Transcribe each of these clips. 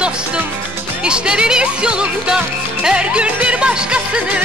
dostum. İşleriniz yolunda. Her gün bir başkasını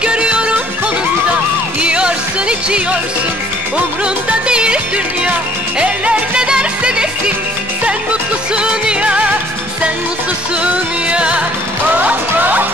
Görüyorum kolunda. Yiyorsun içiyorsun. Umrunda değil dünya. Eller ne derse desin. Sen mutlusun ya. Sen mutlusun ya. Oh Oh.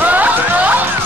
Oh Oh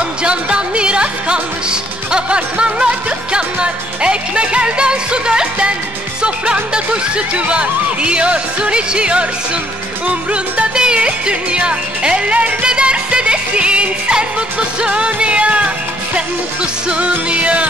Amcamdan miras kalmış Apartmanlar, dükkanlar Ekmek elden, su gölden. Sofranda kuş sütü var Yiyorsun, içiyorsun. Umrunda değil dünya Eller ne derse desin. Sen mutlusun ya Sen mutlusun ya.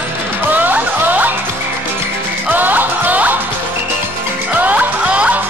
Oh oh. Oh oh. Oh oh.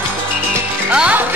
Aferin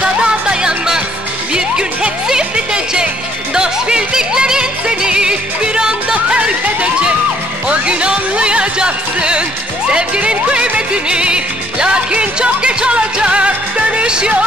Hazıra da dayanmaz. Bir gün hepsi bitecek. Dost bildiklerin seni Bir anda terk edecek. O gün anlayacaksın Sevginin kıymetini. Lakin çok geç olacak. Dönüş yok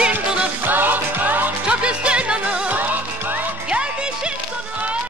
into the sun. Shut this in